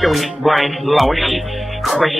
Brian, Lois, Chris,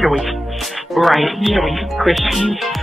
Joey, Brian, Joey, Chris,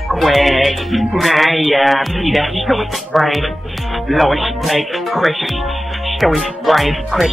Greg, Maya, Peter, Joey, Brian, Lois, Meg, Chris, Joey, Brian, Chris,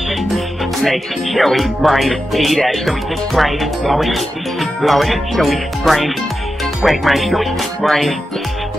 Meg, Joey, Brian, Peter, Joey, Brian, Lois, Lois, Joey, Brian, Greg, Maya, Joey, Brian,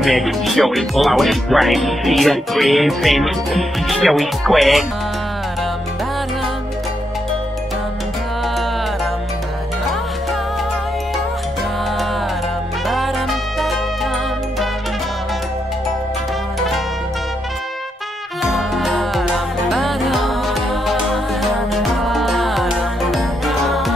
Meg, Joey, Lois, Brian, Peter, Greg, Finn, Joey, Greg,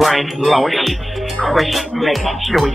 Brian, Lois, Chris, Joey,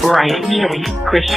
Brian, Joey, Chris,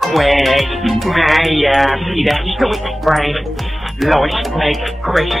Greg, Maya, Peter, Joey, Brian, Lois, Meg, Chris,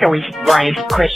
Joey, Brian, Chris,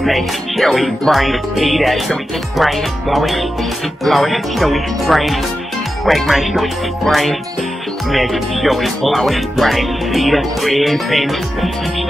Meg, Joey, Brian, Peter, Joey, Brian, Lois, Lois, Joey, Brian, Greg, Maya, Joey, Brian, Magic Joey blowing bright cedar prison.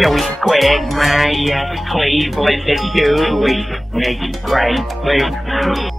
Joey Quagmire, Cleveland, it's Joey. it Great Blue.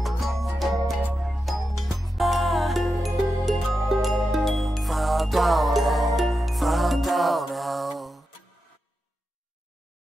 Down.